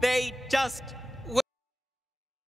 They just